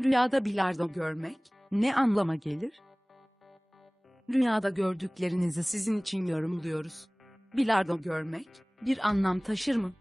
Rüyada bilardo görmek ne anlama gelir? Rüyada gördüklerinizi sizin için yorumluyoruz. Bilardo görmek bir anlam taşır mı?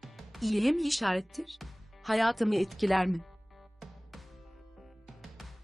İyiye mi işarettir? Hayatımı etkiler mi?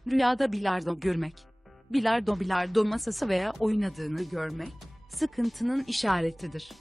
Rüyada bilardo görmek. Bilardo bilardo masası veya oynadığını görmek, sıkıntının işaretidir.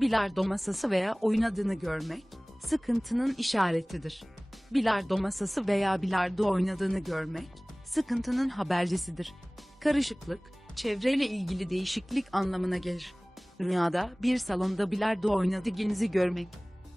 Bilardo masası veya oynadığını görmek, sıkıntının işaretidir. Bilardo masası veya bilardo oynadığını görmek, sıkıntının habercisidir. Karışıklık, çevreyle ilgili değişiklik anlamına gelir. Rüyada bir salonda bilardo oynadığınızı görmek.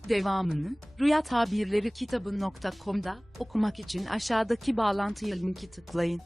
Devamını, Rüya Tabirleri kitabı.com'da okumak için aşağıdaki bağlantıya linki tıklayın.